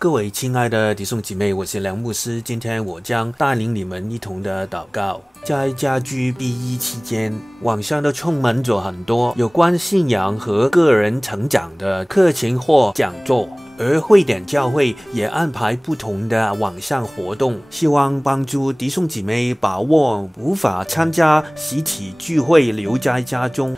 各位亲爱的弟兄姐妹，我是梁牧师。今天我将带领你们一同的祷告。在家居 B 一期间，网上都充满着很多有关信仰和个人成长的课程或讲座。而会点教会也安排不同的网上活动，希望帮助弟兄姊妹把握无法参加实体聚会留在家中，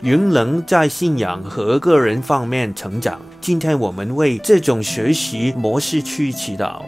仍能在信仰和个人方面成长。今天我们为这种学习模式去祈祷。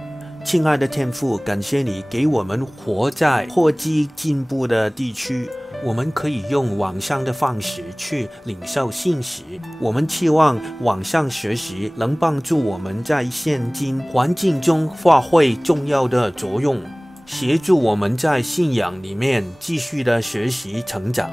亲爱的天父，感谢你给我们活在科技进步的地区。我们可以用网上的方式去领受信息。我们期望网上学习能帮助我们在现今环境中发挥重要的作用，协助我们在信仰里面继续的学习成长。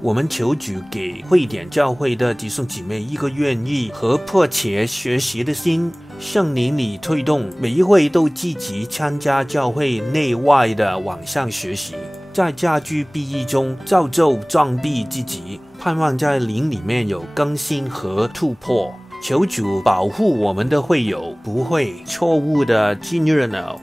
我们求主给会点教会的弟兄姊妹一个愿意和迫切学习的心，圣灵里推动每一位都积极参加教会内外的网上学习。在家居 B E 中造就装逼自己，盼望在灵里面有更新和突破。求主保护我们的会友，不会错误的进入了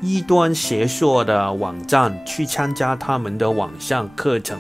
异端邪说的网站去参加他们的网上课程。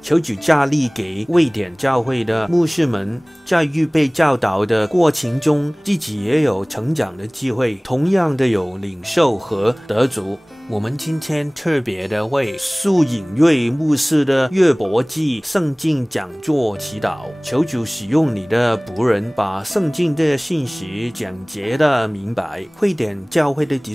求主加力给未典教会的牧师们，在预备教导的过程中，自己也有成长的机会，同样的有领袖和得主。我们今天特别的为苏颖瑞牧师的约伯记圣经讲座祈祷，求主使用你的仆人，把圣经的信息讲解的明白。会点教会的弟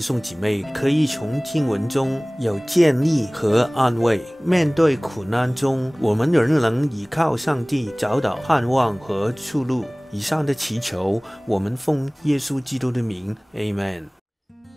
兄姊妹可以从经文中有建立和安慰。面对苦难中，我们仍能依靠上帝，找到盼望和出路。以上的祈求，我们奉耶稣基督的名，Amen。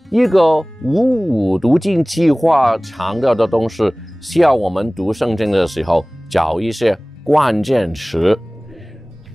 一个五五读经计划强调的东西，需要我们读圣经的时候找一些关键词。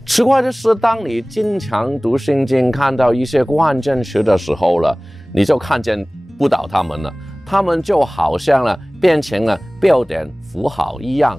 奇怪的是，当你经常读圣经，看到一些关键词的时候了，你就看见不到他们了，他们就好像了变成了标点符号一样，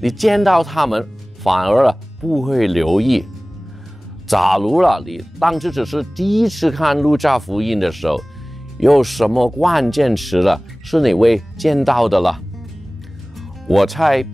你见到他们反而了不会留意。假如了你当时只是第一次看路加福音的时候，有什么关键词了是你会见到的了？我猜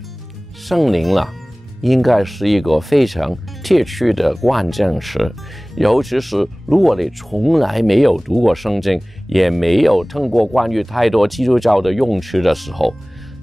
圣灵了，应该是一个非常贴切的关键词。尤其是如果你从来没有读过圣经，也没有听过关于太多基督教的用词的时候，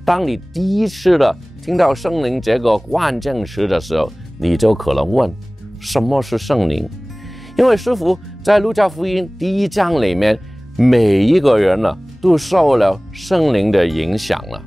当你第一次的听到圣灵这个关键词的时候，你就可能问：什么是圣灵？因为师傅在路加福音第一章里面。每一个人呢，都受了圣灵的影响了。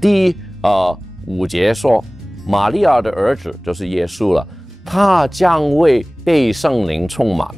第一，呃，五节说，玛利亚的儿子就是耶稣了，他将会被圣灵充满。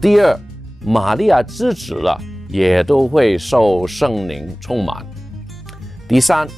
第二，玛利亚之子了，也都会受圣灵充满。第三，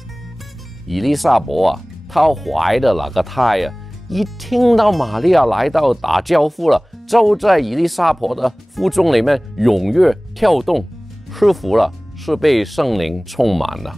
伊丽莎伯啊，她怀的那个胎啊，一听到玛利亚来到打招呼了。就在伊丽莎伯的腹中里面踊跃跳动，舒服了，是被圣灵充满了。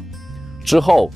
之后，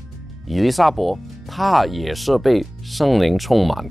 伊丽莎伯她也是被圣灵充满。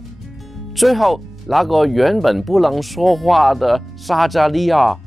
最后，那个原本不能说话的撒加利亚，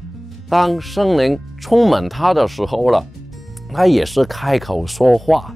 当圣灵充满他的时候了，他也是开口说话。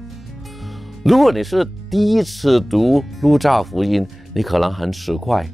如果你是第一次读路加福音，你可能很奇怪，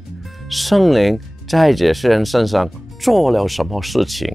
圣灵。在这些人身上做了什么事情？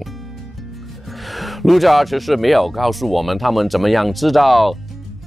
路加其实没有告诉我们他们怎么样知道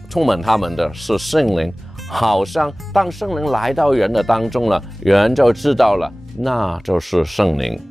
充满他们的是圣灵，好像当圣灵来到人的当中了，人就知道了，那就是圣灵。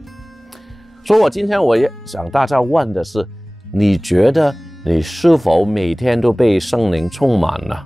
所以，我今天我也想大家问的是：你觉得你是否每天都被圣灵充满了，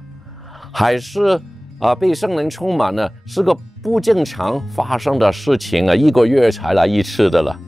还是？啊，被圣灵充满呢是个不正常发生的事情啊，一个月才来一次的了。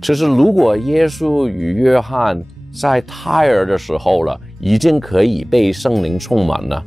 其实，如果耶稣与约翰在胎儿的时候了，已经可以被圣灵充满了，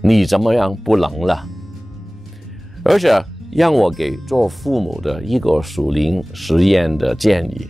你怎么样不能了？而且，让我给做父母的一个属灵实验的建议，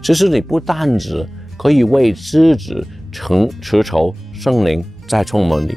其实你不单只可以为子子成持仇圣灵在充满你。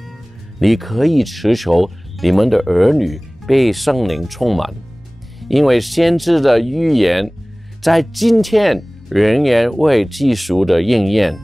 你可以祈求你们的儿女被圣灵充满，因为先知的预言在今天仍然未技术的应验，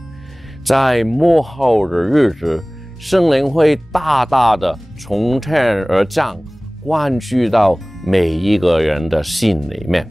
在末后的日子，圣灵会大大的从天而降，灌注到每一个人的心里面。